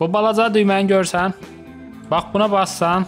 Bu balaca düyməni görsən? Bax buna bassan,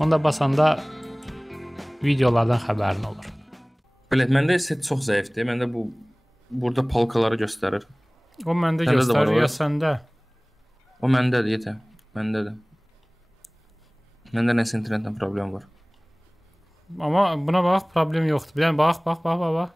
onda basanda videolardan xəbərin olur. Bilət, məndə set çox zəifdir. Məndə bu burada palkaları göstərir. O məndə Səndə də var, göstərir o. ya səndə. O məndədir, yetə. Məndədir. Məndə nəsə internetdən problem var. Amma buna bax, problem yoxdur. Bir dənə bax, bax, bax, bax, bax.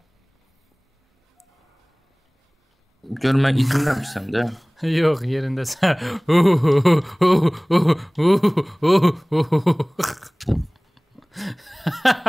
Gör mən itirməmişsəm də. Yox, yerindəsən.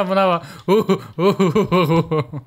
Buna bax.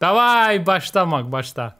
Davay, başlamaq, başla.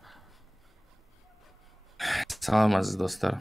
Salam əziz dostlar.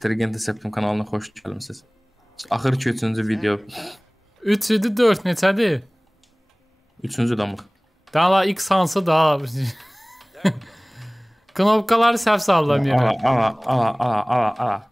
Trigent Septum kanalına xoş gəlmisiniz. Axır ki 3-cü video, 3 idi, 4 neçədir? 3-cü damıq. Daha X hansı da. Knopkaları səhv sallamayım. Ala, ala, ala, ala, ala, ala.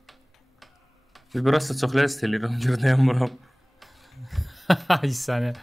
Vibrasiya çox ləzzət eləyir, ona görə dayanmıram. Ay səni.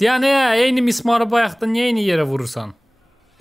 Yəni eyni mismarı bayaqda niyə eyni yerə vurursan?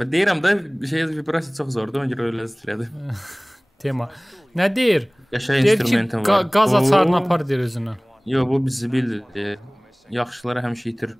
Deyirəm də şey vibrasiya çox zordur, ona görə elə ləzzət elədi. Tema. Nə deyir? Deyir ki, instrumentim var. qaz açarını apar deyir özünə. Yo, bu bizi deyir. Yaxşılara həmişə itir.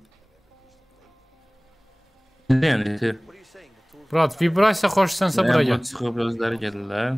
Yəni itir? Brat, vibrasiya xoşsansa bura Yəni, gəl. Çıxıb özləri gəlirlər.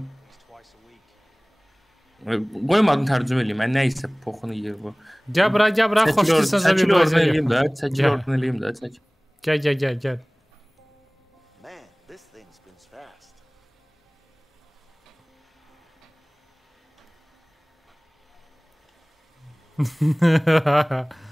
Qoymadım tərcümə eləyim. Mən nə isə poxunu yeyir bu. Gəl bura, gəl bura, oradan vibrasiya gəl. eləyim də, çəkil Gəl. oradan eləyim də, çək. Gəl, gəl, gəl, gəl. Man, this thing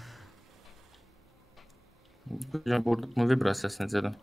spins fast. Yəni vurduq mu vibrasiyası necədir?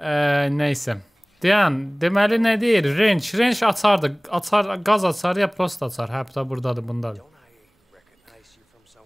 Ə, nəysə. Deyən, deməli nə deyir? Range, range açardı. Açar, qaz açar ya prosta açar. Hətta burdadır, bundadır.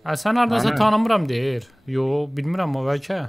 Hə, sən hardasa Ana. tanımıram deyir. Yo, bilmirəm o bəlkə.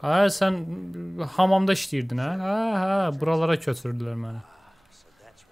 Hə, sən hamamda işləyirdin, hə? Hə, hə, buralara köçürdülər məni.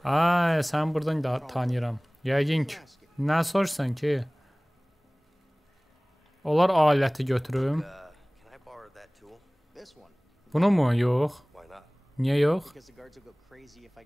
Ay, sən burdan da tanıyıram. Yəqin ki. Nə soruşsan ki? Onlar aləti götürüm.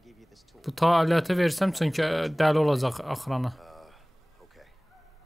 Give you this tool. Bu aləti versəm çünki ə, dəli olacaq axrana.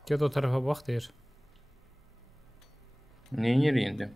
Get o tərəfə bax deyir. Neyin yeri indi?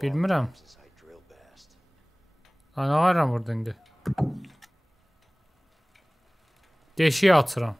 Bilmirəm. Ana ayıram burada indi. Deşiyi açıram.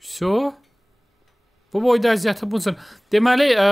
So. Bu boyda əziyyəti bu üçün. Deməli, ə,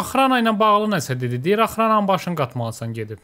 axrana ilə bağlı nəsə dedi. Deyir, axrananın başını qatmalısan gedib.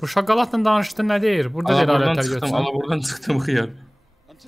Bu şokoladla danışdı nə deyir? Burada deyir alətlər çıxdım, götürsən. ala buradan çıxdım xiyar.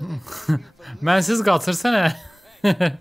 Mənsiz qaçırsan hə?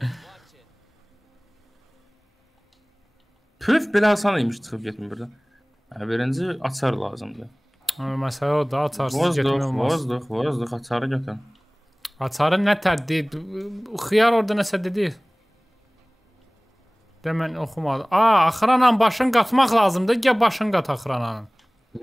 Püf belə asan imiş çıxıb getmir buradan. Hə, birinci açar lazımdır. Hə, Məsələ o da açarsız getmək olmaz. vozduq, vozduq, açarı götür. Açarı nə təddi? Xiyar orada nəsə dedi. Demən oxumadı. A, axıranla başın qatmaq lazımdır. Gəl başın qat axırananın.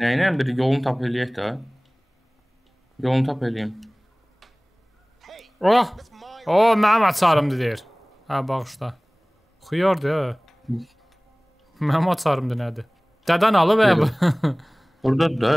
Nəyinə bir yolunu tap eləyək də. Yolunu tap eləyim. Oh! O, mənim açarımdır deyir. Hə, bağışla. Xiyardır. hə. Mənim açarımdır nədir? Dədən alıb hə. bu. Burada da.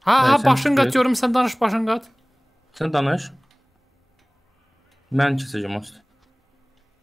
Ha, sən başın qat görüm sən danış başın qat. Sən danış. Mən keçəcəm usta.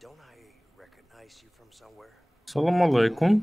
don't I recognize you from somewhere? Salam aleykum.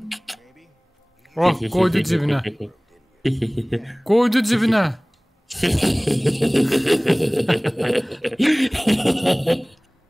Oh, qoydu cibinə. Qoydu cibinə.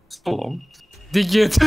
Salam. De get.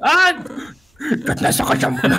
Ay! Götünə soxacam bunu.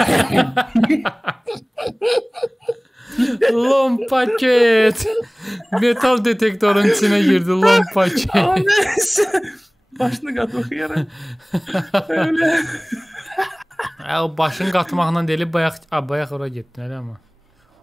Lom paket. Metal detektorun içinə girdi lom paket. Başını qatmaq yerə. Hə, o başın qatmaqla deyil, bayaq, a, bayaq ora getdin, eləmi?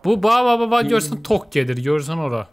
Bu ba ba ba, görsən tok gedir, görsən ora.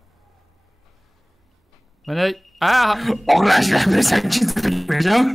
Mənə hə, Oğraşmırsan ki, bilmirəm.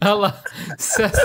Allah səs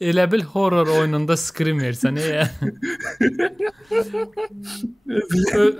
Elə bil horror oyununda scream versən, e.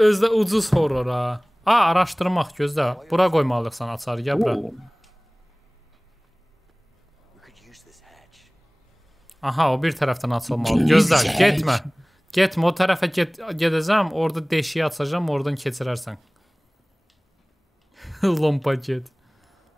Özdə ucuz horror ha. A, araşdırmaq gözlə. Bura qoymalıyıq sən açarı. Gəl bura. Aha, o bir tərəfdən açılmalı. Gözlə, getmə. Getmə o tərəfə get gedəcəm, orada deşiyi açacağam, oradan keçirərsən. Lompa get.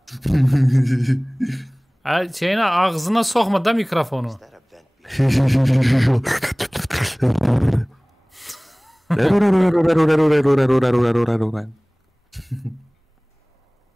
Ə, şeyinə ağzına soxma da mikrofonu. That event be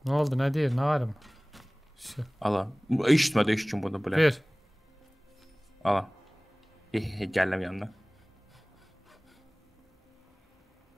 Nə oldu, nə deyir, nə varım? Şu, Ala. Bu- Eşitmədi heç kim bunu belə. ver. Ala. Eh, gəldim yanına.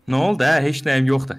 Nə oldu hə? Heç nəyim yoxdur.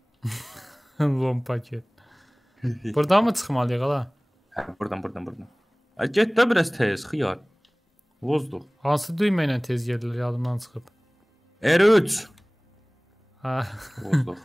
Lompa get. Buradan mı çıxmalıyıq ala? Hə, buradan, buradan, buradan. Ay get də biraz tez, xiyar. Vozduq. Hansı düymə ilə tez gedirlər, yadımdan çıxıb. R3. Hə, Vozduq.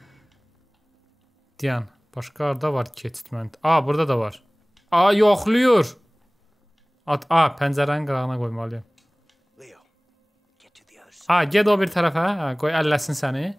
deyən. Başqa harda var keçid mən? A, burada da var. A, yoxluyur. At, a, pəncərənin qırağına qoymalıyam. A, get o bir tərəfə, hə, qoy əlləsin səni.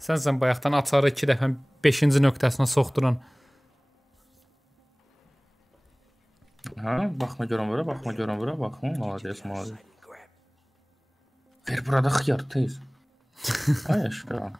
Sən sən bayaqdan açarı 2 dəfə 5-ci nöqtəsinə soxduran. Hə, baxma görəm bura, baxma görəm bura, baxma. Malades, malades. Ver burada xiyar tez. Ay aşkına.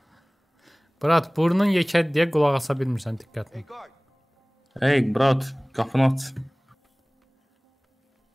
Brat, burnun yekəd deyə qulaq asa bilmirsən diqqətlə. guard. Hey, brat, qapını aç.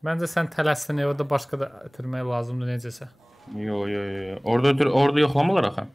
Məncə sən tələsdin, evdə başqa da itirmək lazımdır necəsə. Yo, yo, yo. Orada ötür- orada yoxlamırlar axı.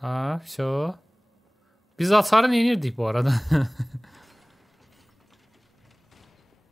Ha, şo. Biz açarı nə edirdik bu arada?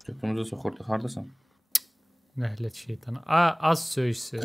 Götümüzü soxurduq. Hardasan? Nəhlət şeytan. A, az söyüsü.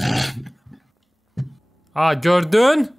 A, gördün?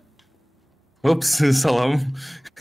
Ups, salam.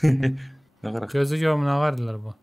nə qaraq. Gözü görmür nə vardılar bu.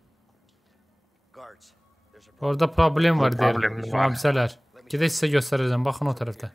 Guards, there's a problem. Orada problem var deyir. Problemimiz var. Mühafizələr. Gedək sizə göstərəcəm. Baxın o tərəfdə.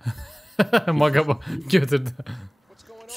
Magaba götürdü.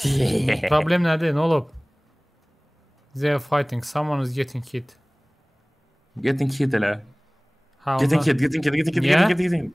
Problem nədir? Nə olub? They are fighting. Someone is getting hit. Getting kid elə. Ha, Getting onlar- kid, getting kid, getting kid, Niyə? getting kid, getting kid.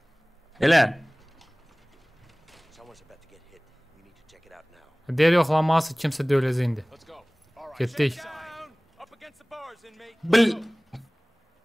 Elə. Someone's about to get hit. We need to check it out now. Deyir yoxlanması kimsə döyüləcək indi. Let's go. All right. Getdik. Down. Up against the bars, inmate. Bil.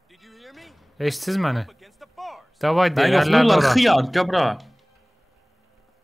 Did you hear me? Eşsiz məni. Up against the bars. Davay Mən deyir, əllər yoxlayırlar ora. xiyar, gəl bura.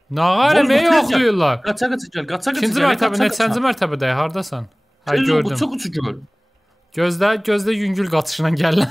Nağarı Oğlum, nə bu tez yoxlayırlar? Qaça qaça gəl, qaça qaça. İkinci gəl, mərtəbə, qaça, neçənci qaça. mərtəbədə? Hardasan? Ha Tez ol, gördüm. Qaça qaça gəl. Gözlə, gözlə yüngül qatışla gəl.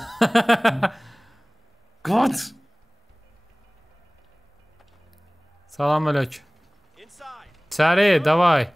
Qaç. Salam əleykum. Inside. İçəri, davay.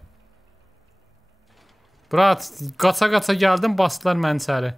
Brat, qaça-qaça gəldim, basdılar məni içəri.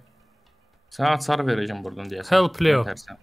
Sənə açar verəcəm buradan deyəsən. Help, Leo. Yetərsən.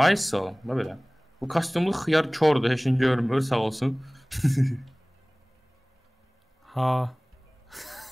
Ay sağ ol. Bax belə. Bu kostyumlu xiyar kordur, heç kim görmür, sağ olsun. Ha.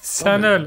Sən öl.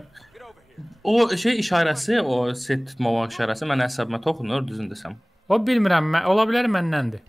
O şey işarəsi, o set tutmamaq işarəsi mənə əsəbimə toxunur, düzün desəm. O bilmirəm, mən, ola bilər məndəndir.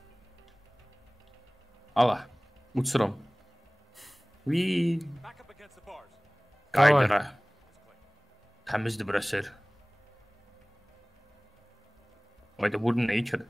Ala. Uçuram. Vi. Qaydıra. Təmizdir burası. Ayda vurdun nə içər?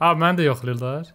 Ha, məni də yoxlayırlar.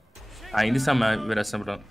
Ha, indi sən mənə verəsən buradan.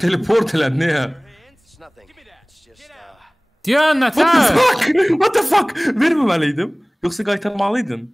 Teleport elədin nə ya? It's nothing. It's just, uh, out. Deyən What the nətər? fuck? What the fuck? Verməməliydim. Yoxsa qaytarmalıydın.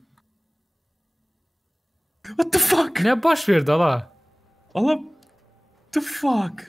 What the fuck? Nə baş verdi ala? Allah the fuck?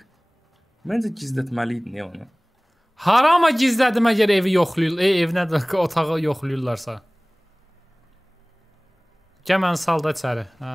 Məncə gizlətməliydin ya onu. Harama gizlədim əgər evi yoxlayırlar, e, ev nədir, otağı yoxlayırlarsa. Gəl məni sal da içəri. Hə.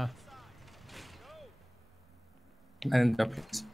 Mənim də please.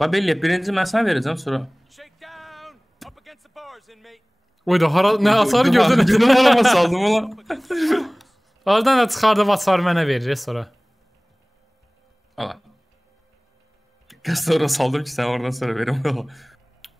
Babelli, birinci mən sənə verəcəm, sonra Oyda hara nə hasar gördün? Numarama saldım ola. Oradan da çıxardıb açar mənə verir sonra. Ala. Qəs sonra saldım ki, sən oradan sonra verim.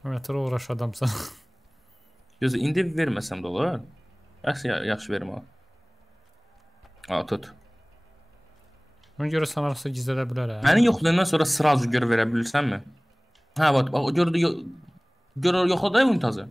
Ümumiyyətlə uğraş adamsan. Gözü indi verməsəm də olar. Ya- yaxşı verim ha. Ha, tut. Ona görə sən arası gizlədə bilər hə. Məni yoxlayandan sonra sırazu görə verə bilirsənmi? Hə, bax, bax, görə yo görə yoxladı ya Untazı.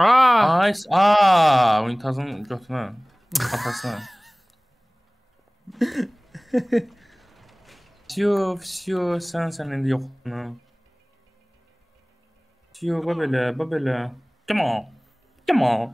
Aa! Ay, aa, Untazın götünə, kafasına. Всё, всё, sən sən indi yoxdun. Yo, bax belə, bax belə. Come on. Come on.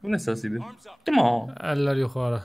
Bu nə səs idi? Arms up. Come on. Əllər yuxarı.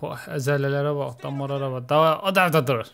Bu əzələlərə bax, damarlara bax. Dava, o da da durur.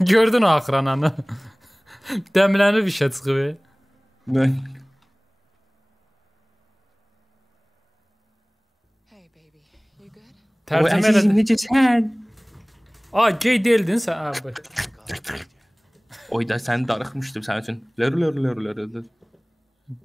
Gördün o axırananı. Dəmlənib işə çıxıb. Mən Hey, baby, you good? O Tərcümə elədi. necəsən? A, gey deyildin sən. Ha, bu. Oy da səni darıxmışdım sənin üçün. Lör lör lör lör. lör.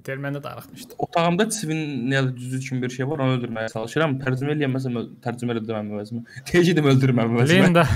Deyir məndə darıxmışdı. Otağımda Çivin nə düzü kimi bir şey var, onu öldürməyə çalışıram. Tərcümə eləyəməsəm tərcümə edəməm əvəzimə. Tecədim öldürməm əvəzimə. Linda.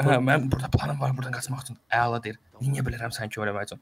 Hə, mən burada planım var, buradan qaçmaq üçün. Əla deyir. Niyə bilirəm sən kim eləmək üçün?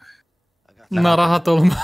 Narahat olma.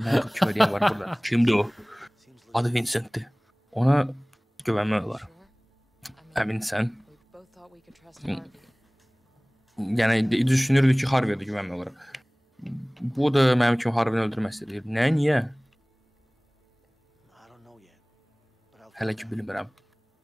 Mən kim eləyəm var burada. Kimdir o? Adı Vincentdir. Ona güvənmək olar. Əminsən? Yəni düşünürdük ki, Harvey-ə də güvənmək olar. Bu da mənim kimi Harvey-ni öldürmək istəyir. Nə, niyə? Hələ ki bilmirəm.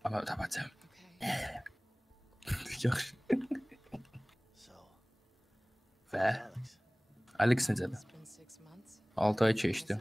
Amma tapacağam. Yaxşı. Və Alex, necədir? It's been six months. 6 ay keçdi.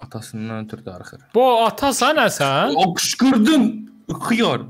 Atasından ötürü darıxır. Bu ata sən sən? O qışqırdın. Xiyar.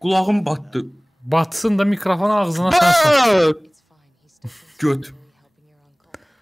Qulağım batdı. Batsın da mikrofon ağzına your uncle.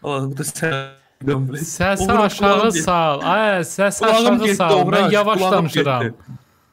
Allah bu da sən. Səsi aşağı sal. Ay, səsi aşağı sal. Mən yavaş danışıram.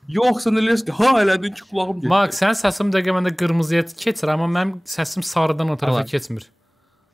Yoxsa nə eləsən ki, ha elədin ki, qulağım getdi. Mak, sən səsim dəqiqə məndə qırmızıya keçir, amma mənim səsim sarıdan o tərəfə Allah. keçmir.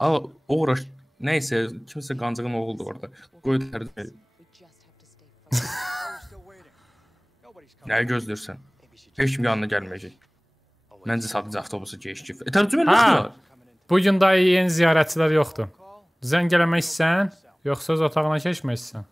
Al, uğraş. Nəysə, kimsə qancığın oğludur orada. Qoy coming. Nəyi gözləyirsən? Heç kim yanına gəlməyəcək. Məncə sadəcə avtobusu keçib. E, tərcümə eləmir. Bu gün daha yeni ziyarətçilər yoxdur. Zəng eləmək istəsən, yoxsa öz otağına keçmək istəsən?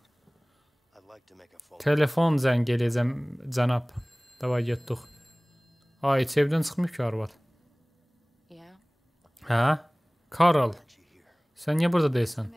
Telefon zəng eləyəcəm cənab. Davay getdik. Ay, evdən çıxmır ki arvad. Yeah, Hə? Karl. Sən niyə burada deyilsən?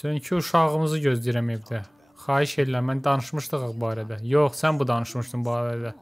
Çünki uşağımızı gözləyirəm evdə. Xahiş edirəm, mən danışmışdıq bu barədə. Yox, sən bu danışmışdın bu barədə.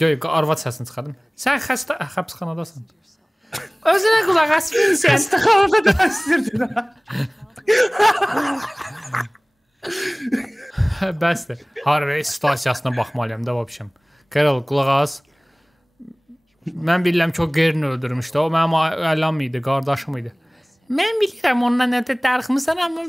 Yox, arvad səsini çıxardım. Sən xəstə həbsxanadasan. Özünə qulaq as bilsən. Xəstəxanada da istəyirdin. Bəsdir. Harvey stansiyasına baxmalıyam da vəbşəm. Karol qulaq as. Mən bilirəm ki, o Gerini öldürmüşdü. O mənim ailəm idi, qardaşım idi. Mən bilirəm ondan nədə darıxmısan, amma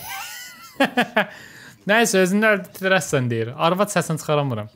Nəysə özündə titrəsən deyir. Arvad səsini çıxaramıram.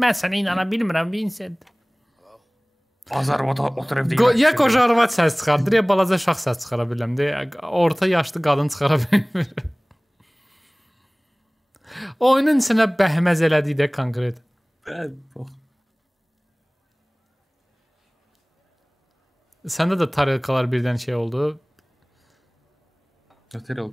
Mən sənə inana bilmirəm, Vincent. Azarvat otur evdə. Go ya qoca arvad səs çıxardır, ya balaca uşaq səs çıxara bilirəm. De, orta yaşlı qadın çıxara bilmir. Oyunun içinə bəhməz elədik də konkret. Səndə də tarelkalar birdən şey oldu.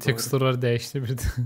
Teksturlar dəyişdi birdən.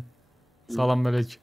Salam melek.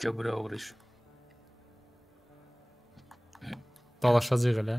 Göbürə uğraş. Dalaşacağıq elə.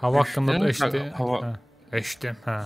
Hava haqqında da Eşitdin? eşitdi. Hava- Eşitdim, hə.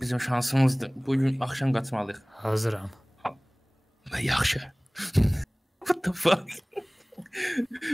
Bizim şansımızdır. Bu gün axşam qaçmalıyıq. Hazıram. Və yaxşı. What the fuck?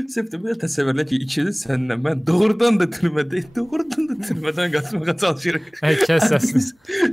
September bir də təsəvvür elə ki, ikili səndən mən doğrudan da türmədə, doğrudan da türmədən qaçmağa çalışırıq. Hey, kəs səsini.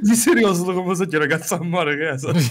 Biz seriozluğumuza görə qaçanmarıq ya əsas.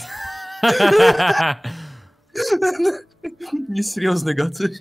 Niyə seriozna qaçır?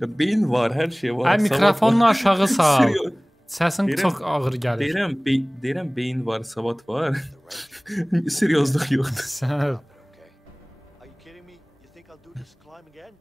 Ya beyin var, hər şey var. Hə, mikrofonunu aşağı sal. Seriyoz- Səsin Deyirəm- çox ağır gəlir. Deyirəm, be deyirəm beyin var, savat var. Seriozluq yoxdur. Sən Okay. Are you kidding me? You think I'll do this climb again?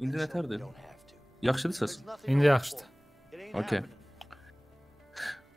İndi So, nətərdir? Don't have to. Yaxşıdır səs. There's nothing indi wrong. yaxşıdır. It ain't Okay. happening.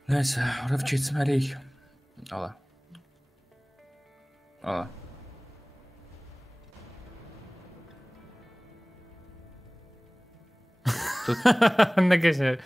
Nəysə, ora keçməliyik. Ala. Ala. nə qəşəng.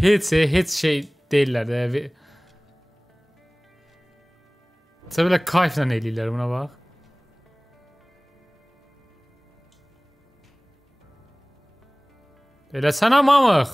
Heç heç şey deyirlər də. Sən belə kayfla eləyirlər buna bax. Elə sənə mamıq.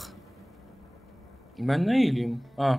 Mən nə eləyim? Ha.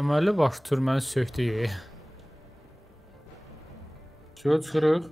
Əməlli baş türməni. Şöyle çıxırıq.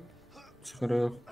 Çıxırıq.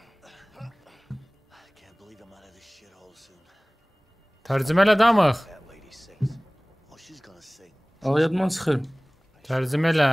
Tərcümə elə damıq. Yadımdan çıxır. Tərcümə elə.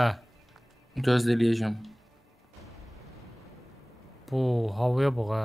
Gözləyəcəm. Bu havaya bax ha.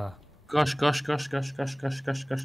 Qaş, qaş, qaş, qaş, qaş, qaş, qaş, qaş.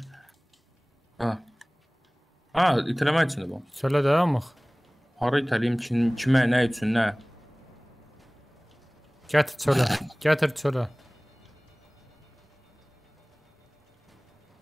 Ha. Ha, itələmək üçündür bu. Söylə də damıq. Hara itələyim, kim, kimə, nə üçün, nə? Gətir çölə. Gətir çölə.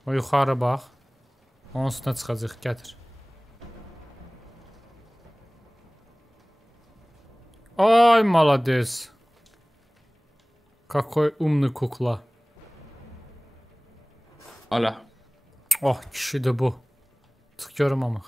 O yuxarı bax. Onun üstünə çıxacaq, gətir. Ay, молодец. Какой умный kukla. Ala. Oh, kişidir bu. Çıx görüm amma.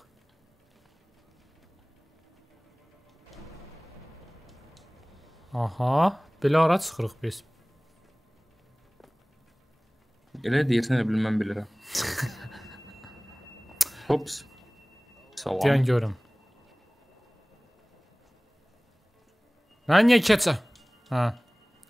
Aha, belə ara çıxırıq biz. Elə deyirsən, elə bilməm bilirəm. Hops. Salam. Deyən görüm. Mən niyə keçə? Hə.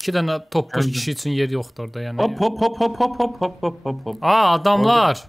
2 dənə top boş Gördüm. kişi üçün yer yoxdur orada, yəni. Hop hop hop hop hop hop hop hop hop hop. Aa, adamlar.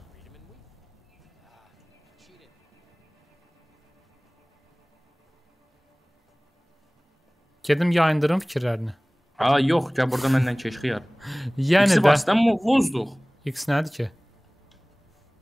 Gedim yayındırım fikirlərini. Ha, yox, gəl burada məndən keç xiyar. Yəni İkisi də mı vozduq? X nədir ki?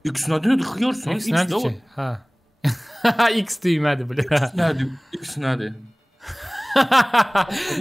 X nədir? Xiyarsan. X nədir ki? Hə. X düymədir belə. Nədir? X nədir?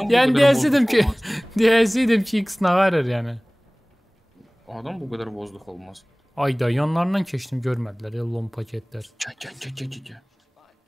Yəni deyəsidim ki, deyəsidim ki X nə verir yəni. Adam bu qədər bozduq olmaz. Ayda yanlarından keçdim görmədilər ya lom paketlər. Gəl, gəl, gəl, gəl, gəl.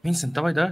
Vincent, davay da.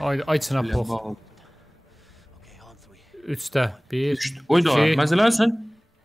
Ayda açına pox. Okay, on three. 3-də 1 Düşdü. Oy da, İki. məsələnsən.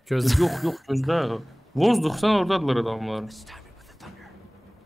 göz. Yox, yox, gözlə. Vozduqsan oradadılar adamlar.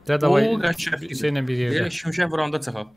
Də davay. Oo, qəşəng. Şeylə bir yerdə. Elə şimşək vuranda çıxaq.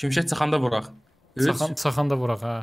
Şimşək çıxanda vuraq. Üç. Çaxan, çaxanda vuraq ha.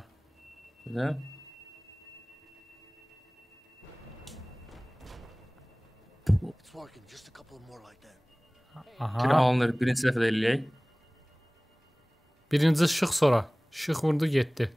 Belə. It's working. Just a couple more like that. Biri Aha. alınır, birinci dəfə də eləyək. Birinci şıx sonra. Şıx vurdu getdi.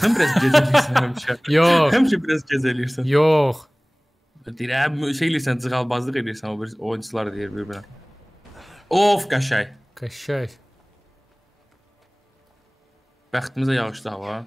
Sən biraz gecəlirsən həmişə. Yox. Həmişə biraz gecəlirsən. Yox. Deyirəm, şey eləyirsən, cığalbazlıq eləyirsən o bir oyunçular deyir bir-birinə. Of, qəşəng. Qəşəng. Bəxtimizə yağışlı hava.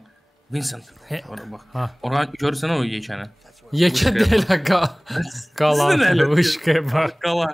Vincent, He. ora bax. Ha. Ora görürsən o yekəni. Yekə Vışqaya deyil ha, qal. Qala. Sizin elə- Vışqaya bax. Qala.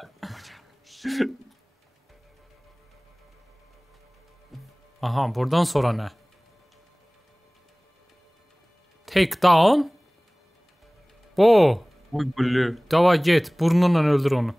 Aha, buradan sonra nə? Take down. Bu. Uy bülü. Dava get. Burnunla öldür onu.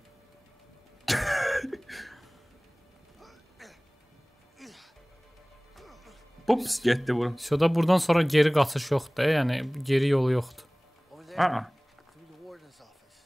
Pops getdi bura. Şurada buradan sonra geri qaçış yoxdur, da, yəni geri yolu yoxdur. Over there, Ha. through the warden's office.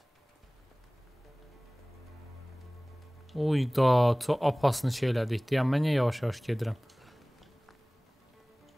Uy da, çox apasını şey elədik. Deyəm mən niyə yavaş-yavaş gedirəm?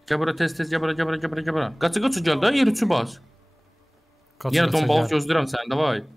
Gəl bura tez tez gəl bura gəl bura gəl bura gəl bura. Qaçı qaçı gəl də yer üçü bas. Qaç, Yenə qaç, don balıq gəl. gözləyirəm səni, davay.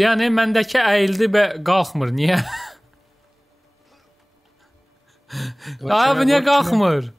Yəni məndəki əyildi və qalxmır. Niyə? Ay bu niyə qalxmır?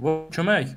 Bu kömək.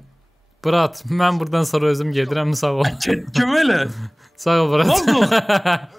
Brat, mən burdan sonra özüm gedirəm, sağ ol. Kömək elə. Sağ ol brat.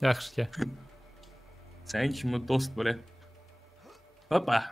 Yaxşı gəl. Sən kimi dost belə. Hoppa.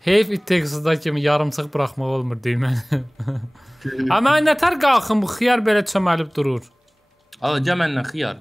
Heyf it Texas-da kimi yarımçıq buraxmaq olmur deyim mən. Amma nətər qalxın bu xiyar belə çöməlib durur. Ala gəl məndən xiyar.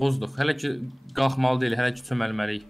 Vozduq. Hələ ki qalxmalı deyil, hələ ki çöməlməliyik.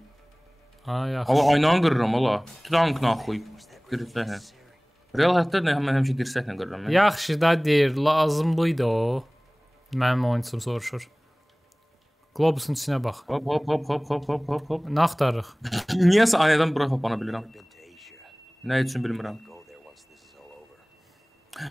Ha, yaxşı. Ala aynanı qırıram ala. Tank naxuy. Dirsəklə. Real həyatda nə mən həmişə dirsəklə qırıram. mən. Yaxşı da deyir, lazımlıydı o. Mənim oyunçum soruşur. Globusun içinə bax. Hop hop hop hop hop hop hop hop. Nə axtarırıq? Niyəsə ayadan bura hopana bilirəm. Nə üçün bilmirəm.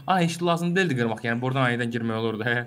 Ay, heç lazım deyildi qırmaq. Yəni buradan ayadan girmək olurdu, hə.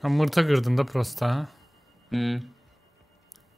Ha, mırta qırdın da prosta, hə? Hmm.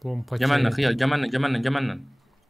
Bomba paket. Gəmənlə, xiyal, gəmənlə, gəmənlə, gəmənlə.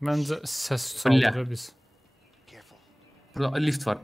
Məncə səs çıxaldıq biz. Burada lift var.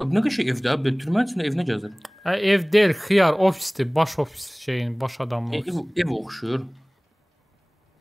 Nə qəşəng evdə, türmənin içində ev necə gəzir? Hə, ev deyil, xiyar, ofisdir, baş ofis şeyin, baş adamın e, ofisi. Ev, ev oxşur.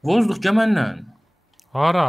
Vozduq gəmənlə. Hara?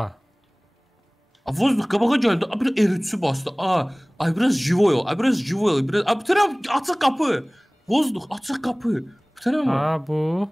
A vozduq qabağa gəldi, a bir R3-ü bastı. A, ay biraz jivoy, ay biraz jivoy, biraz a bitirəm açıq qapı. Vozduq açıq qapı. Bitirəm. Ha, bu.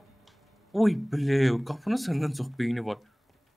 Oy, blev, qapının səndən çox beyni var.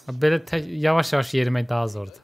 Belə tək, yavaş-yavaş yerimək daha zordur.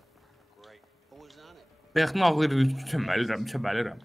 Great. Who was on it? Bayaqdan ağlayır, çöməlirəm, çöməlirəm.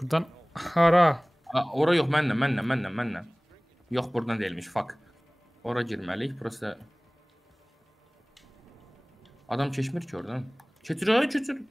Buradan hara? A, ora yox, mənlə, mənlə, mənlə, mənlə. Yox, buradan deyilmiş, fuck. Ora girməliyik, prosta. Adam keçmir ki oradan. Keçir, ay keçir.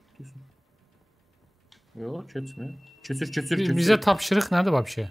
Yox, keçmir. Keçir, keçir, keçir. Bizə tapşırıq nədir vəbşə?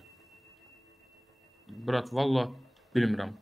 Brat, valla bilmirəm.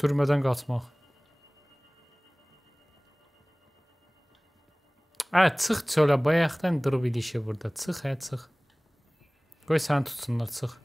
Türmədən qaçmaq. Ə, çıx çölə, bayaqdan durub ilişi burada. Çıx, hə, çıx. Qoy səni tutsunlar, çıx.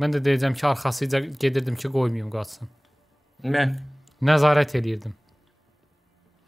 Mən də deyəcəm ki, arxasıca gedirdim ki, qoymayım qaçsın. Mən Nəzarət eləyirdim.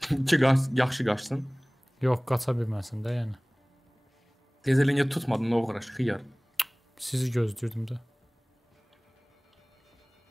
ki, qaç, yaxşı qaçsın. Yox, qaça bilməsin də, yəni. Tezəliyinə tutmadın, nə uğraş, xiyar. Sizi gözləyirdim də.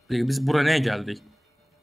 Biz bura nəyə gəldik?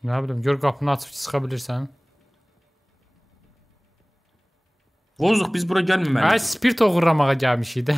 Nə bilim, gör qapını açıb çıxa bilirsən. Vozuq, biz bura Ay, gəlməməliyik. spirt oğurlamağa gəlmişik də.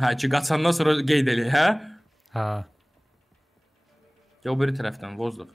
Hə, ki, qaçandan sonra qeyd eləyək, hə? hə. Ya o biri tərəfdən, Vozuq.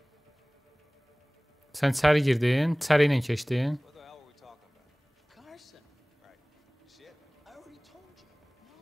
Sən içəri girdin, içəri ilə keçdin. What the hell were we talking about? Carson, You see it? I already told you.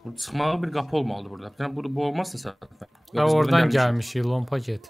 Bu çıxmağa bir qapı olmalıdır burada. Dənə bu, bu olmazsa səfər. Ya oradan gəlmişik, lompa get.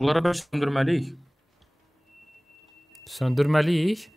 Bunlara bəlkə söndürməliyik. Söndürməliyik.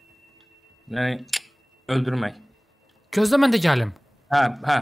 Yəni öldürmək. Gözlə mən də gəlim. Hə, hə.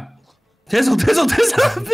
Tez ol, tez ol, tez ol.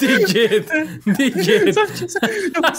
Di get. Di get. Yox,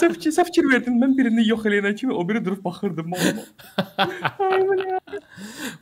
səhv fikir, səhv fikir verdin. Mən birini yox eləyənə kimi o biri durub baxırdı. Mal.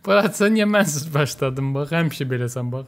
Brat, sən niyə mənsiz başladın bax? Həmişə beləsən bax.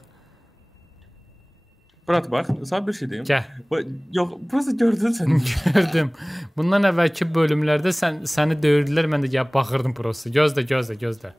Brat bax, sən bir şey deyim. Gəl. Yox, prosta gördün sən. Gördüm. Bundan əvvəlki bölümlərdə sən səni döyürdülər, mən də gəlib baxırdım prosta. Gözlə, gözlə, gözlə.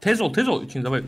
Tez ol, tez ol. İkinci dəfə.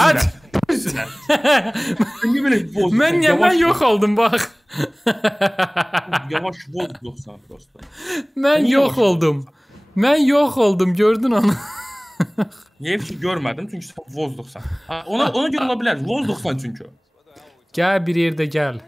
Aç. Niyə belə boz? Mən niyə mən yox oldum bax. Yavaş boz yoxsan prosta. Mən yox oldum. Mən yox oldum, gördün onu. Niyə heç görmədim? Çünki vozduqsan. Ona ona görə ola bilər. Vozduqsan çünki. Gəl bir yerdə gəl.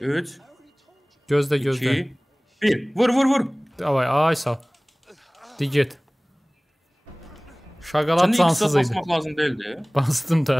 3 Gözlə, 2 gözlə. 1 Vur, vur, vur. Davay, ay sağ. Di get. Şaqalat Sən cansız idi. basmaq lazım deyildi. Bastım da.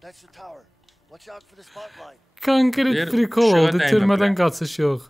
That's the tower. Watch out for the spotlight. Konkret Deyir, prikol işığa oldu. dəymə Türmədən bilər. qaçış yox.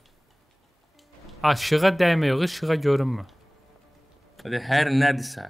Aşığa dəymə yox, işığa görünmür. Hadi hər nədirsə.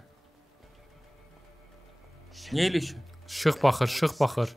Niyə elə Işıq baxır, işıq baxır.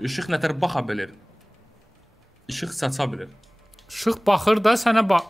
İşıq nətər baxa bilir. İşıq saça bilir. Işıq baxır da sənə bax.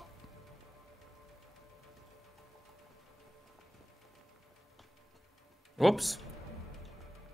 Ops.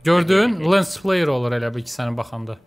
Gördün? Lens player olur elə bil ki sənə baxanda.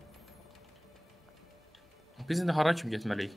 Biz indi hara kimi getməliyik?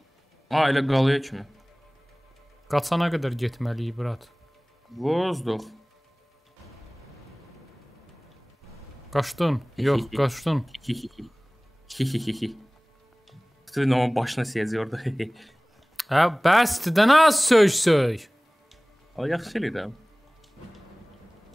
A, elə qalaya kimi. Qaçana qədər getməliyik, brat. Vozduq. Qaçdın? Yox, qaçdın. Sizin onun başına siyəcək orada. Hə, bəsdir də nə az söy söy. Ay yaxşı eləyirəm.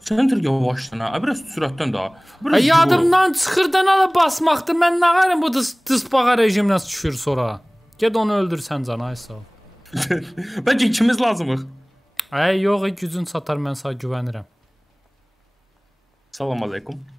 Sən tür yavaşdan ha. Biraz sürətdən daha. Biraz yadımdan çıxırdan ala basmaqdır. Mən nə qarım bu dız, dızbağa rejiminə düşür sonra. Get onu öldürsən can ay sağ ol. Bəlkə ikimiz lazımıq. Ay yox, gücün çatar mən sənə güvənirəm. Salam aleykum.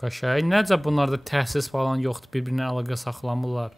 Qaşay, necə bunlarda təhsis falan yoxdur, bir-birinə əlaqə saxlamırlar.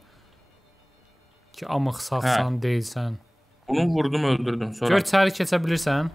Ki amıq sağsan, deyilsən. Onu vurdum, öldürdüm sonra. Gör içəri keçə bilirsən.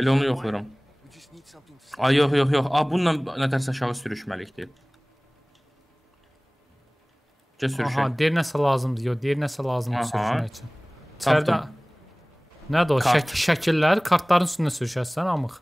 Elə onu yoxlayıram. Ay yox, yox, yox. A, bununla nətərsə aşağı sürüşməlikdir. Gəl Aha, sürüşək. deyir nəsə lazımdır. Yox, deyir nəsə lazımdır Aha. sürüşmək üçün. İçəridə. Nədir o? Kart. Şək şəkillər kartların üstündə sürüşəsən amıq.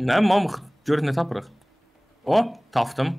Nə mamıq? Gör nə tapırıq. O, tapdım.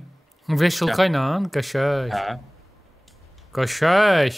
Veşilka ilə qəşəng. Hə. Qəşəng.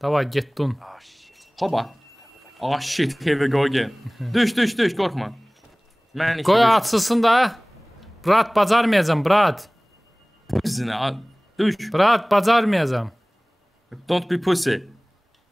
Davay getdin. Hoba. Ah shit, here we go again. Düş, düş, düş, qorxma. Mən Qoy açılsın da. Brat bacarmayacağam, brat. Üzünə, düş. Brat bacarmayacağam. Don't be pussy.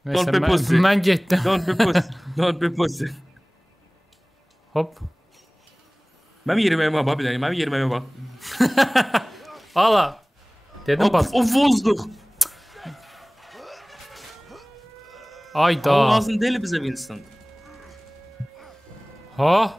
Nəysə, Don't be pussy. mən getdim. Don't be pussy. Don't be pussy. Hop. Mənim yerimə bax, bir dənə, mənim yerimə bax. Ala. Dedim bas. o vozduq. Ayda. O lazım deyil bizə Winston. Ha?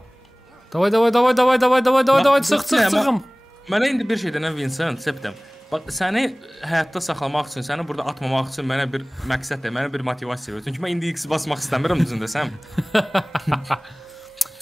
Davay davay davay davay davay davay davay davay çıx çıx çıxım. Mənə indi bir şey denən Vincent, septem. Bax səni həyatda saxlamaq üçün, səni burada atmamaq üçün mənə bir məqsəd də, mənə bir motivasiya ver. Çünki mən indi X basmaq istəmirəm düzün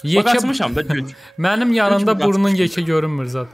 desəm. Bax Yekə açmışam da güc. mənim yanında Yekə burnun yekə görünmür zat.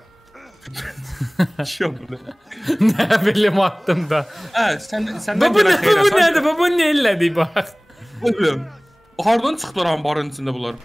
Şok. Nə bilim attım da. Hə, sən Bu səndən bu, bu, xeyrə. bu nədir? Bu, bu nə elədi bax. Oğlum. Hardan çıxdılar anbarın içində bunlar?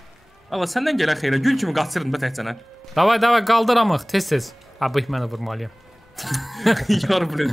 Allah səndən gələn xeyrə gül kimi qaçırdın da təkcənə. Davay davay qaldıramıq tez tez. Ha bu mənə vurmalıyam. Yar bu.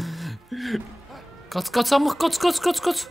Qaç qaçamıq qaç qaç qaç qaç.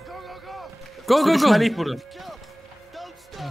Go go go. Düşməliyik burada.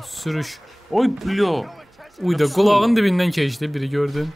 Sürüş. Oy blyo. Uyda qulağın dibindən keçdi biri gördün.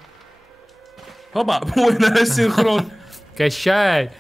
Baba, bu oyunlara sinxron. Qəşəng.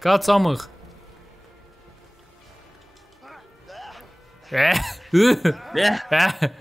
Qaçamıq.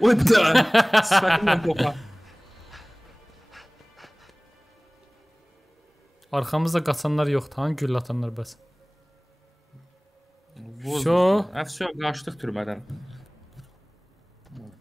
Oy bu da. Sifətimdən topa. Arxamızda qaçanlar yoxdur, han gül atanlar bəs. Vurdu. Şo. Əfsö qaçdıq türmədən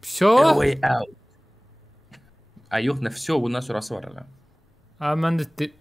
Pşo. Way out. Ay yox, nə всё, bundan sonrası var hələ. Ha mən də de-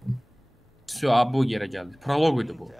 Всё, a bu yerə gəldi. Proloq idi bu.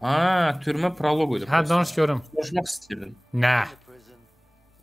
Ha, türmə proloq idi. hə danış görüm. Soruşmaq istəyirdim. Nə? Prison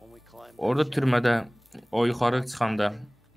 when we climbed. Orada türmədə o yuxarı çıxanda,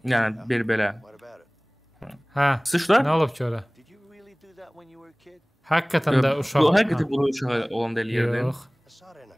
yəni bir belə What about it? Hə. sıçlar. Nə olub ki ora? Did you really do that when you were a kid? Həqiqətən də uşaq. Bu həqiqətən bunu uşaq olanda eləyirdin. Yox.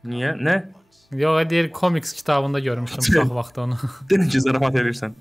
Niyə? Nə? Yox, deyir komiks kitabında görmüşdüm uşaq vaxtı onu. Denə ki, zarafat edirsən.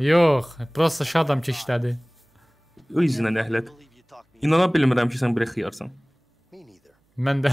Yox, prosta şadam ki işlədi. O izinə nəhlət. İnana bilmirəm ki, sən buraya xiyarsan. Mən də.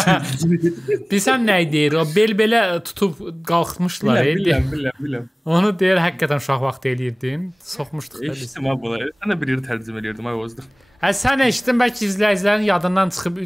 Bilsən nə deyir? O bel belə tutub qalxmışlar. Biləm, biləm, biləm, biləm. Onu deyir həqiqətən uşaq vaxtı eləyirdin. Soxmuşduq da biz. Eşitdim ha bunu. Sən də bir yeri tərcümə edirdim, ay ozduq. Hə sən eşitdin bəlkə izləyicilərin yadından çıxıb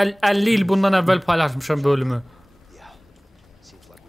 əl- 50 il bundan əvvəl paylaşmışam bölümü.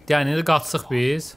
Yəni indi qaçsıq biz.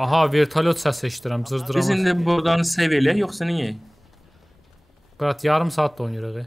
Aha, vertolyot səsi eşidirəm, Biz zırdıram. indi buradan save eləyək, yoxsa niyə? Brat yarım saat da oynayırıq.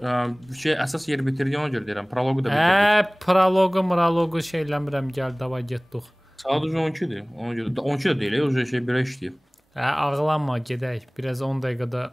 Ə, şey əsas yeri bitirdik ona görə deyirəm. Proloqu da bitirdik. Hə, proloqu, muraloqu şeyləmirəm, gəl davay getdik. Saat ucu 12-dir. Ona görə 12 də deyil, o şey belə işləyir. Hə, ağlanma, gedək. Biraz 10 dəqiqədə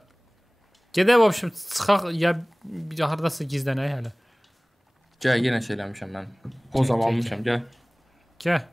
Gedək vəbşim çıxaq ya bir hardasa gizlənək hələ. Gəl, yenə şey eləmişəm mən. Gəl, almışam, gəl. Gəl.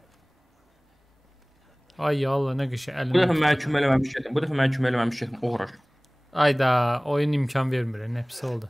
Ay Allah, nə qəşəng Bu dəfə əlim. məhkum eləməmişdim. Bu dəfə məhkum eləməmişdim. Oğraş. Ayda, oyun imkan vermir, nə pis oldu.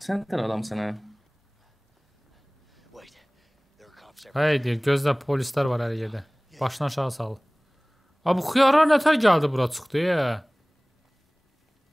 Sən tər adamsan ha. Hey deyir, gözlə polislər var hər yerdə. Başını aşağı sal. A bu xiyara nətər gəldi bura çıxdı ya?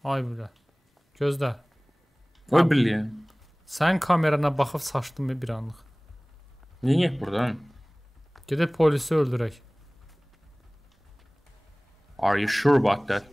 Ay bilə. Gözlə. Oy billiyə. Sən kamerana baxıb saçdın bir anlıq. Niyə burdan? Gedib polisi öldürək. Are you sure about that?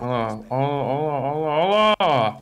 Allah, Allah, Allah, Allah, Allah.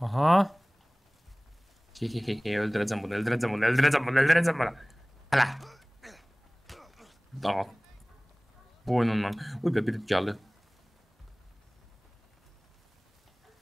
Aha. Hehehe, öldürəcəm bunu, öldürəcəm bunu, öldürəcəm bunu, öldürəcəm bunu. Hələ. Dağıl. Bu oyunundan. Uy be, bir gəldi.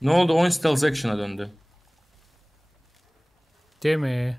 Nə oldu? Oyun stealth action'a döndü. Demi.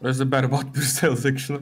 Özü bərbad bir stealth action'a.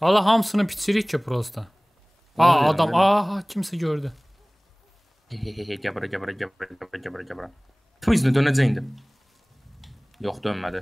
Allah hamısını piçirik ki prosta. Aa Aynen, adam, aynen. aa kimsə gördü. Hehehe, gəbərə, gəbərə, gəbərə, gəbərə, gəbərə, gəbərə. Bu izni dönəcək indi. Yox, dönmədi.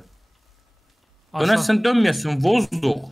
Aşağı. Dönərsən dönməyəsən, vozduq.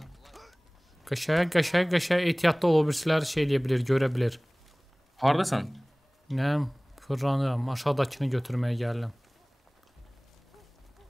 Qəşəng, qəşəng, qəşəng ehtiyatlı ol, birisilər şey eləyə bilər, görə bilər. Hardasan? Nə? Fırlanıram. Aşağıdakını götürməyə gəldim.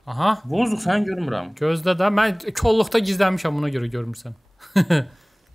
Aha, Bozduq səni görmürəm. gözlə də. Mən kolluqda gizlənmişəm, buna görə görmürsən.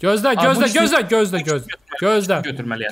gözlə, gözlə, gözlə, gözlə, gözlə. Gözlə.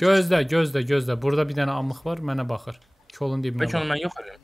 Gözlə, gözlə, gözlə. Burada bir dənə amıq var, mənə baxır. Kolun dibinə. Bəlkə Bax. onu mən yox edim.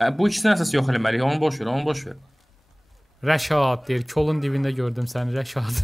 Ə, Bu ikisini əsas yox eləməliyik. Onu boş ver, onu boş ver. Rəşad deyir. Kolun dibində gördüm səni, Rəşad.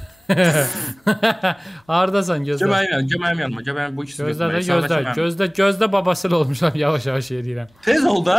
Hardasan gözlə? Gəl mənim yanıma, gəl mənim yanıma, gəl mənim bu ikisini Gözlə gözlə, mənim. gözlə, gözlə babasıyla olmuşam. Yavaş-yavaş yeriyirəm. Tez ol da.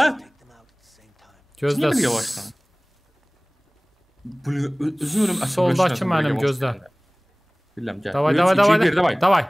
Gözlə. Niyə yavaşsan? Özüm ölüm əsəbləşirəm. Soldakı mənim, gözlə. Bilirəm, gəl. Davay, davay, davay, davay.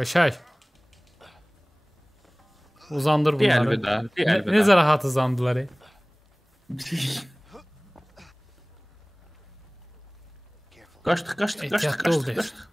Qaşay. Uzandır Bir bunları. əlvida, bir Ne- əlvida. Necə rahat uzandılar. e? Qaçdıq, qaçdıq, qaçdıq, qaçdıq, qaçdıq.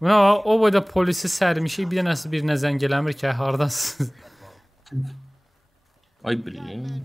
Buna bax, o boyda polisi sərmişik, bir dənəsi birinə zəng eləmir ki, hardasınız? Ay bilin.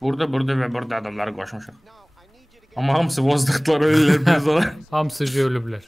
Burada, burada və burada adamları qoşmuşuq. Amma hamısı vozduqlar ölürlər biz ona. Hamısı ölüblər.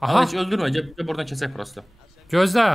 Aha. Aha, Heç öldürmə, gəl gəl buradan keçək prosto. gözlə.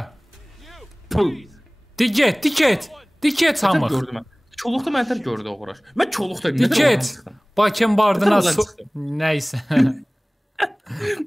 Dik get, dik get. Dik get Tər hamıq. gördüm mən. Çoluqda mən tər gördü o uğraş. Mən çoluqda Dik çıxdım? Bakın bardına su... Nəysə. Mən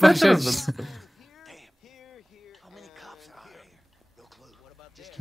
Başa?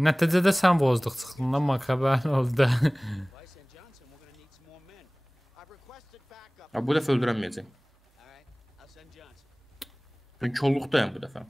Nəticədə sən vozduq çıxdın lan makabərin oldu da. Vice and Mən çoluqdayım bu dəfə.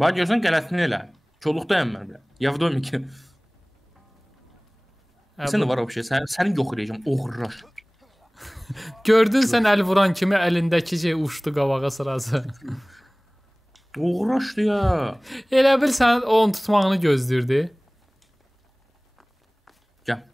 Bax görsən qələtini elə. Çoluqdayım mən belə. Yavdomik. Sən də var o şey. Sən, səni yox eləyəcəm. Oğraş. Gördün sən əl vuran kimi əlindəki şey uçdu qabağa sırası. Oğraşdı ya. Elə bil sənin onun tutmağını gözləyirdi. Gəl.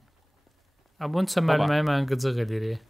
Ha bunu çəməlməyi mən qıcıq eləyir.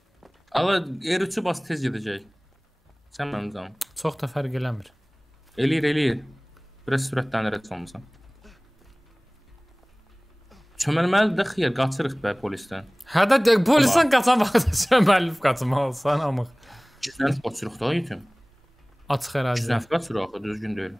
Ala R3-ü bas tez gedəcək. Sən mənim canım. Çox da fərq eləmir. Eləyir, eləyir. Biraz sürətlənir olmusan. Çöməlməli də xeyr, qaçırıq bə polisdən. Hə də polisdən qaçan vaxtda çöməlib qaçmalısan amıq. Gizlənib qaçırıq da yetim. Açıq ərazidə. Gizlənib qaçırıq axı, düzgün deyil.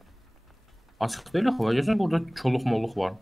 Açıq deyil axı, görsən burada çoluq molluq var.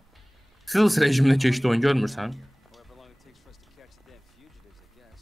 Sils rejiminə keçdi oyun görmürsən?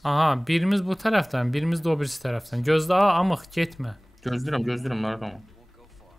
Aha, birimiz bu tərəfdən, birimiz də o birisi tərəfdən. Gözlə, a, amıq getmə. Gözləyirəm, gözləyirəm Maraton. Won't go far.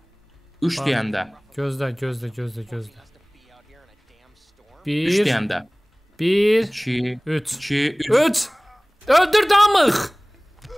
3 deyəndə, Gözlə, gözlə, gözlə, gözlə. Has to be out here in a damn storm. 3 1 deyəndə. 1 2 3 2 3 3 Öldürdü amıq.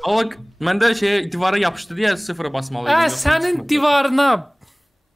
Alaq, məndə şey divara yapışdı deyə sıfıra basmalıydım. Hə, yoxsa sənin sıfır. divarına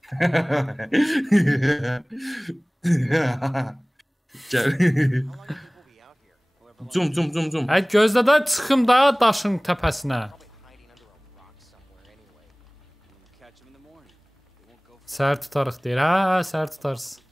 Gəl. Zum zum zum zum. Hə, gözlə də çıxım da daşın təpəsinə. Səhər tutarıq deyir. Hə, hə. Catch them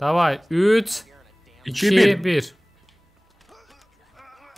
Davay, 3 here in a damn 2 2 1. 1.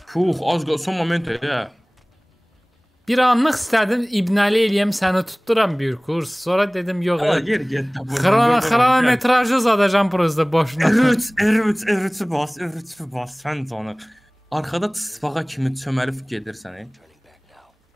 Puh, az qal son moment ya. Bir anlıq istədim İbnəli eləyəm səni tutduram bir kurs. Sonra dedim yox. Ala e, yer get. Xrona xronometrajı zadacam burada boşuna. Ürüt, ürüt, ürüt bas, ürüt bas. Sən canı. Arxada tısfağa kimi çöməlib gedirsən. e.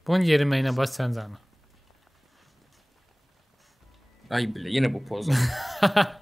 Bunun yeriməyinə baş sən canı. Ay bilə, yenə bu poza.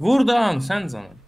Vurdan, sən canım.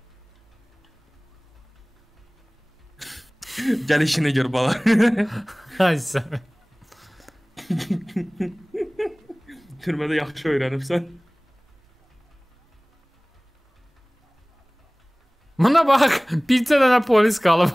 Gəlişini gör bala. Ay sən. Türmədə yaxşı öyrənibsən. Buna bax, bircə dənə polis qalıb.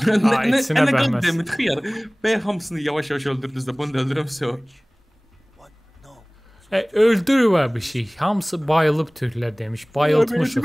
Ay, içinə nə bəhməz. demit xiyar. Bəyər hamısını yavaş-yavaş öldürdünüz də bunu da öldürəmsə o. E, öldürüvə bir şey. Hamısı bayılıb türklər demiş. Bayıltmışıq.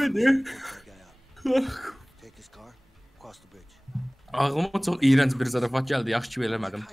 Ağlıma çox iyrənc bir zarafat gəldi. Yaxşı ki eləmədim.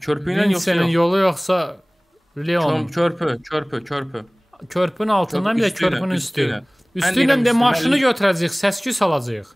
Körpü ilə yoxsa Senin yox? yolu yoxsa Leon. Körpü, körpü, körpü. Körpünün altından bir də körpünün üstü üstü. İlə də maşını götürəcəyik, səsküy salacağıq.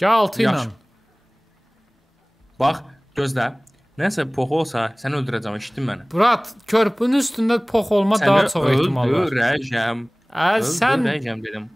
Gəl altı ilə. Bax, gözlə. Nəsə poxu olsa səni öldürəcəm, eşitdin məni. Murat, körpünün üstündə pox olma daha çox ehtimal var. öldürəcəm. Ə, sən Sən dedim.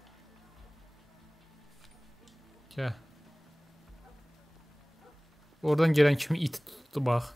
Oradan gələn kimi it tutdu bax.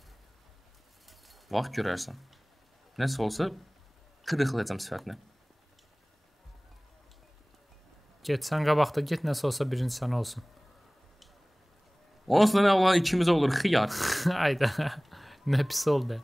Vaxt görərsən. Nəsə olsa qırıqlayacam sifətinə. Get sən qabaqda get nəsə olsa birinci sənə olsun. Onsuz da nə olan ikimiz olur xiyar. Ayda. nə pis oldu.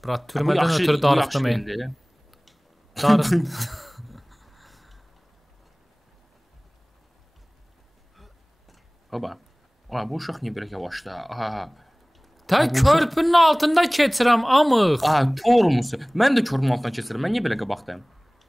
Brat türmədən ötürü bu darıxdım. yaxşı ey. indi. Darıq. Baba. Aa, bu uşaq niyə belə yavaşdı? Aha. Tə körpünün altında keçirəm amıq. Aa, tormusu. Mən də körün altından keçirəm. Mən niyə belə qabaqdayım?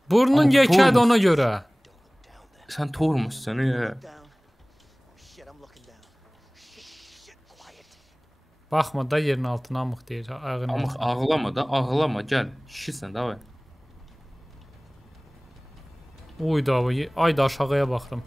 Burnun yekədir ona görə. Sən tormusun. e. Baxma da yerin altına amıq deyir. Ayağını. Amma ağlama da, ağlama. Gəl. Şişsən davay. Uy da bu. Ay da aşağıya baxdım.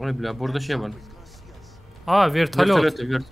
Get into cover. O nə bilə, burada şey var. He's gonna see us. A, vertolyot. Vertolyot, vertolyot.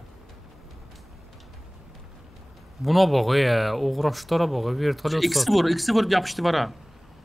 Buna bax ey, uğraşlara bax, vertolyot. X vur, X vur yapışdı vara.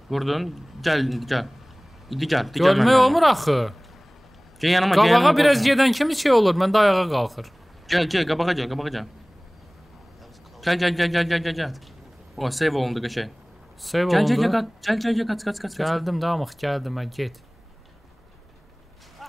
Vurdun. Gəl, indi gəl. İndi gəl, indi gəl. Görmək mənimlə. olmur axı. Gəl yanıma, gəl. Qabağa yanıma, biraz qorxma. gedən kimi şey olur, məndə ayağa qalxır. Gəl, gəl, qabağa gəl, qabağa gəl. Gəl, gəl, gəl, gəl, gəl, gəl, gəl. O, save olundu qəşəng. Save Gəl, gəl, gəl, olundu. qaç, gəl, gəl, gəl, qaç, qaç, qaç, qaç. Gəldim də amıq, gəldim mən, get.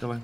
Davay.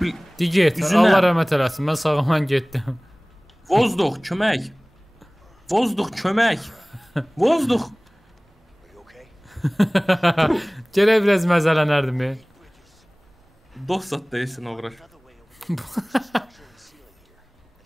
Bil, Di get. Üzünə. Allah rəhmət eləsin. Mən sağaman getdim. Vozduq, kömək. Vozduq, kömək. Vozduq. Gərək biraz məzələnərdim. Dost zat over here.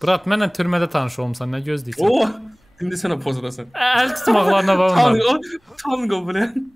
Brat, mənlə türmədə tanış olmusan, nə gözləyirsən? Oh, indi sənə pozurasın. Əl tutmaqlarına baxma. Tango, tango bilen.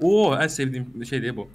Oo, en sevdiğim şey diye bu.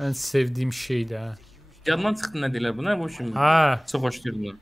Ən sevdiyim şeydir. hə. Yadından çıxdı nə deyirlər buna? Bu şimdi Hə, çox xoş deyirlər.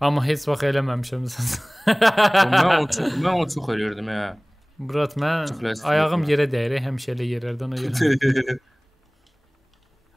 amma heç vaxt eləməmişəm. mən onu çox, mən onu çox eləyirdim ya. Brat, mən Çox ləzzətli ayağım yapma. yerə dəyir, həmişə elə yerlərdən o yerə.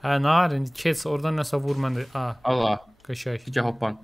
Hə, nar, indi keç, oradan nəsə vur mən də. A, Allah, qəşəng. dikə hoppan.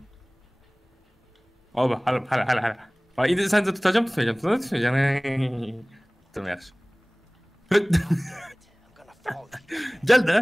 Abi, hala, hala, hala, hala. Bak, indi səncə tutacağım, tutmayacağım, tutacağım, tutmayacağım. Tutma yaxşı. Gəl də.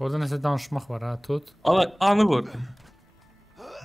Orada nəsə danışmaq var, ha, tut. Ala, anı vur.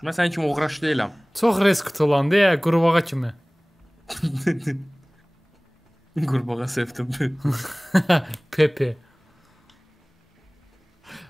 Mən sənin kimi uğraş deyiləm. Çox risk tutulandı ya, qurbağa kimi. Qurbağa sevdim. Pepe.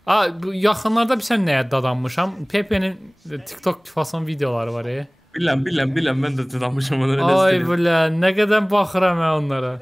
A, bu yaxınlarda bir sən nəyə dadanmışam? Pepe'nin TikTok fason videoları var, e. biləm, biləm, biləm, mən də tutanmışam onu. Ay bilə, nə qədər baxıram mən onlara.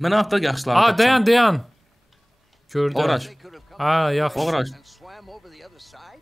Mən hatta yaxşıları A, dayan, dayan. Gördüm. Come Ha, yaxşı. Side.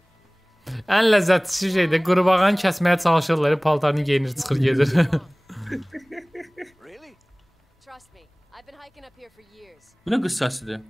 Ən ləzzətlisi şeydir, qurbağanı kəsməyə çalışırlar, paltarını geyinir, çıxır gedir. Bu nə qız səsidir?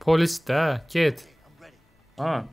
Polis də, get. Ha,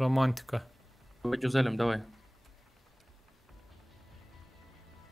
Romantika. bu gözəlim, davay.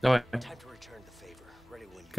Davay.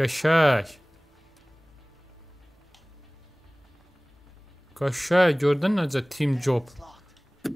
Ready when you Qəşəng. Qəşəng, gördün necə Team Job locked.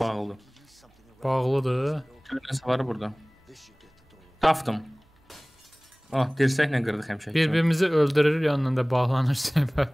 Bağlı. Use something around. bağlıdır. Nəsə var burada. This should get the door. Tapdım. Ah, dirsəklə qırdıq həmişə. Bir-birimizi öldürür, yanında da bağlanır səbə.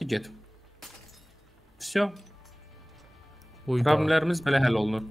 Get. Всё. Uy. da. Problemlərimiz belə həll olunur.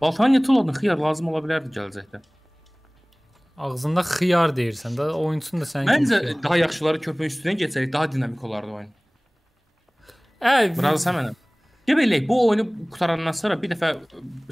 Baltanı niyə tulladın? Xiyar lazım ola bilərdi gələcəkdə. Ağzında xiyar deyirsən də, oyunçun da sənin kimi Məncə xiyar. daha yaxşıları körpünün üstünə geçsək daha dinamik olardı oyun. Ə, Razısan mənə? Gəl eləyək, bu oyunu qutarandan sonra bir dəfə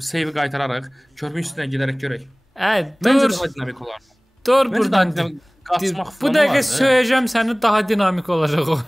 save qaytararaq körpünün üstünə gedərək görək. ə, Məncə dur, daha dinamik olar. dur Məncə daha burdan. dinamik qaçmaq Bu dəqiqə söyləyəcəm səni daha dinamik olacaq o.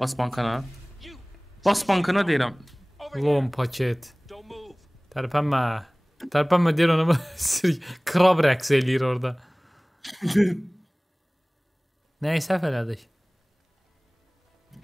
Bas bankana. Bas bankana deyirəm. Lom paket. Tərpənmə. Tərpənmə deyir onu krab rəqs eləyir orada. Nəyi səhv elədik?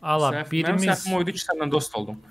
Ala, Səhv- Mənim birimiz səhvim oydu ki, səndən dost oldum.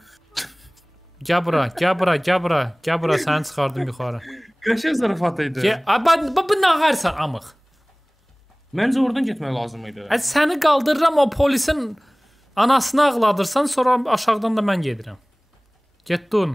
gəl bura, gəl bura, gəl bura, gəl bura, səni çıxardım yuxarı. Qəşəng zarafat idi. Gəl, bu bu nağarsan amıq. Məncə oradan getmək lazım idi. Ə, səni qaldırıram o polisin Anasını ağladırsan, sonra aşağıdan da mən gedirəm. Getdin.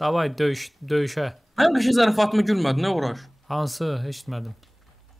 Davay döyüş, döyüşə. Mənim qəşəng zarafatıma gülmədi, nə uğraş? Hansı? Eşitmədim.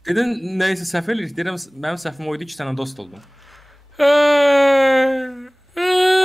Dedin nəyisə səhv eləyir. Deyirəm mənim səhvim o idi ki, sənə dost oldum.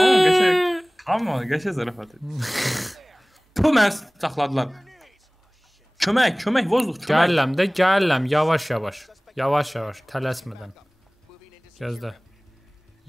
Amma qəşəng. Amma qəşəng zarafat. Bu məni saxladılar. Kömək, kömək, vozluq, kömək. Gəlirəm də, gəlirəm yavaş-yavaş. Yavaş-yavaş, tələsmədən. Gözlə.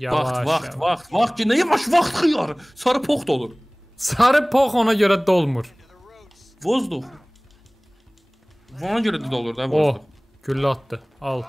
Yavaş. Vaxt, vaxt, vaxt, vaxt nə yavaş vaxt xıyar. Sarı poxt olur. Sarı pox ona görə dolmur. Vozluq. Ona görə də olur da O, vozluq. güllə atdı. Al.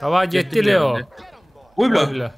Dava getdi Leo. Oy bilə. Belə.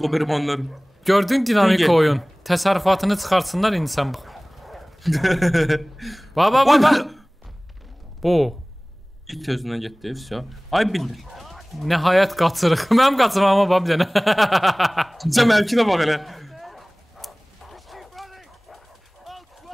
Dobermanlar. Gördün dinamik Gel. oyun. Təsərrüfatını çıxartsınlar indi sən bax. Ba ba ba ba. Bu. İt özündən getdi, vəsə. Ay bildir. Nəhayət qaçırıq. Mənim qaçırmağıma bax bir dənə. Sən mənimkinə bax elə.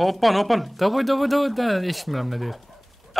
Hoppan, hoppan. Davay davay davay. Də eşitmirəm nə deyir.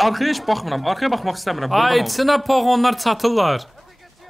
Arxaya heç baxmıram. Arxaya baxmaq istəmirəm. Ay, içinə pox onlar çatırlar.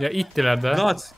Ya itdilər də. Qaç.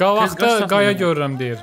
Qaç qaya görürəm deyir.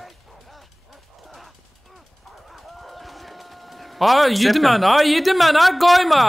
Ay, yedi məni. Ay, yedi məni. Ay, qoyma.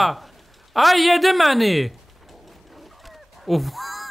Ay, yedi məni. Uf,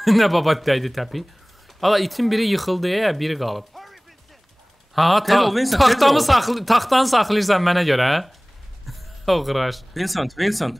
nə babat dəydi təpi. Ala itin biri yıxıldı ya, biri qalıb. Ha, ta taxtamı saxlı taxtanı saxlayırsan mənə görə, hə? Oğraş. Vincent, Vincent.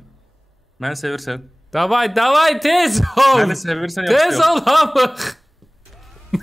Məni sevirsən. Davay, davay tez ol. Məni sevirsən Tez yoxsa yox? ol hamıq.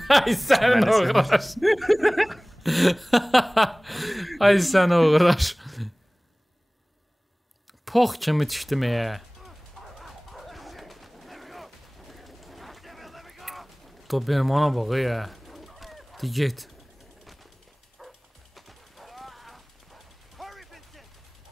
Ay sən uğraş. Ay sən uğraş. Pox kimi düşdüm ya. Dobermana bax ya. Di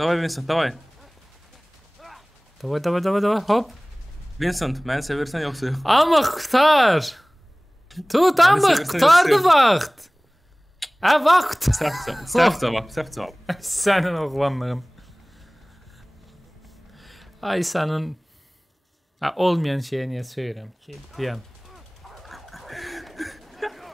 get. Davay Vincent, davay. Davay davay davay davay hop. Vincent, məni sevirsən yoxsa yox? Amma qutar. Tut amma sevirsən, qutardı yoxsa yox? vaxt. Hə vaxt. Səhv cavab, səhv cavab, səhv cavab. Sənin oğlanlığın. Ay sənin Hə, olmayan şeyə niyə söyürəm ki, deyəm.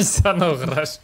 Sən uğraş.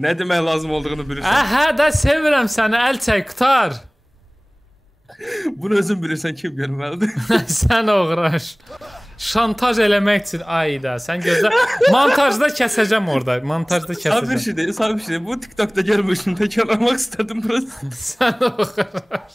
Nə demək lazım olduğunu bilirsən. Hə, hə, də sevirəm səni, əl çək, qutar. Bunu özün bilirsən kim görməlidir. sən uğraş. Şantaj eləmək üçün ayda. Sən gözlə. Montajda kəsəcəm orada. Montajda kəsəcəm. şey değil, sağ bir şey değil. Bu TikTok'ta görmüşüm. Tekrarlamak istedim burası. Sən uğraş.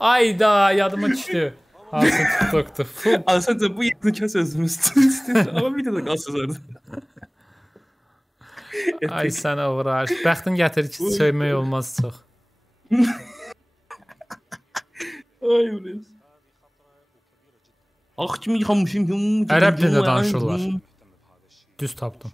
Ayda yadıma düşdü. Hansı TikTok'tu? Fu. Aslında bu yakın kes özümüz istedim. Ama videoda kalsın orada. Ay sən uğraş. Bəxtin gətirir ki, söymək olmaz çox. Ay burası. Ah kimi yıkamışım. yum, Ərəb dilində yum, danışırlar. yum. Düz tapdım.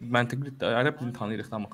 Məntiqli də ərəb dilini tanıyırıq tamam.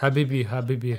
Həbibi, Həbibi.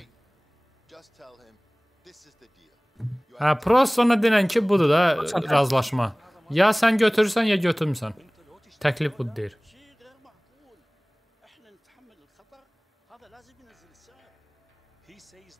Hə, prost ona deyilən ki, budur da e, razılaşma. Ya sən götürürsən, ya götürmürsən. Təklif budur deyir.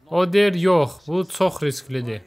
O deyir, yox, bu çox risklidir.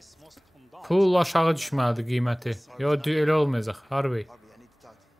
Pulla aşağı düşməlidir qiyməti. Yox, elə olmayacaq, Harvey.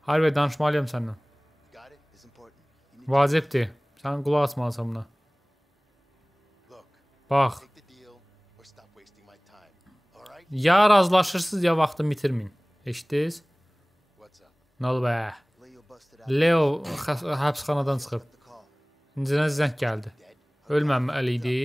Harvey, danışmalıyam səndən. Vacibdir. Sən qulaq asmalısan buna. Bax, ya razılaşırsınız, ya vaxtı bitirməyin. Eşitdiniz? Nə olub busted out. Leo həbsxanadan çıxıb. İncinə zəng gəldi. Ölməməli idi.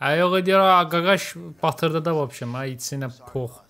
Hə, yox idi, qaqaş batırdı da vəbşəm. Ay içinə pox.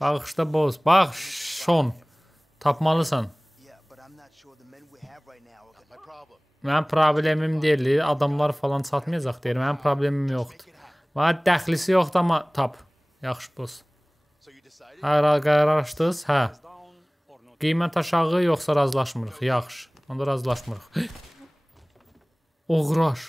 Bağışda boz. Bax, şon. Tapmalısan. Mənim problemim deyil, adamlar falan çatmayacaq deyir. Mənim problemim yoxdur. Mənə dəxlisi yoxdur, amma tap. Yaxşı boz. Hə, ra- qərarlaşdınız? Hə. Qiymət aşağı yoxsa razılaşmırıq? Yaxşı. Onda razılaşmırıq. Oğraş.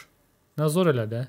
Nə zor elədi?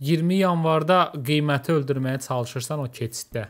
...20 yanvarda qiyməti öldürməyə çalışırsan o keçiddə.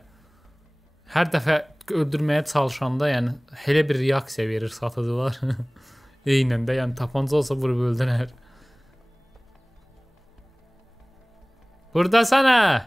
Hər dəfə öldürməyə çalışanda, yəni elə bir reaksiya verir satıcılar. Eynən də, yəni tapanca olsa vurub öldürər. Buradasana.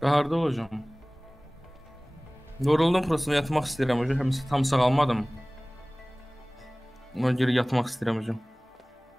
Harda olacağam? Yoruldum prosta yatmaq istəyirəm hocam. Həmişə tam sağalmadım. Ona görə yatmaq istəyirəm hocam.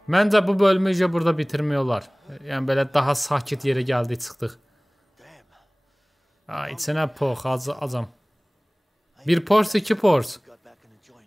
Məncə bu bölümü isə burada bitirmək olar. Yəni belə daha sakit yerə gəldik, çıxdıq. Ay, içinə pox, az azam. Bir pors, iki pors.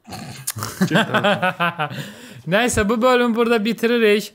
Nəysə bu bölümü burada bitiririk.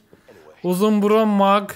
Uzun burun mag,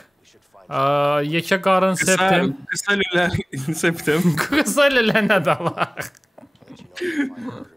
ə, yekə qarın Qısa, septim. qısa lülə septim. Qısa ilə nə də var.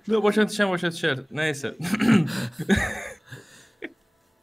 Yo, başa düşən başa düşər. Nəysə.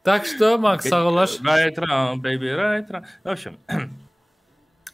Так что, Max sağ olar. Right round baby, right round. Yaxşı.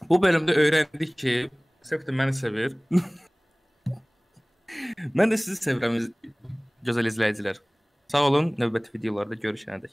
Bu bölümdə öyrəndik ki, septim məni sevir. Mən də sizi sevirəm iz- gözəl izləyicilər. Sağ olun, növbəti videolarda görüşənədək.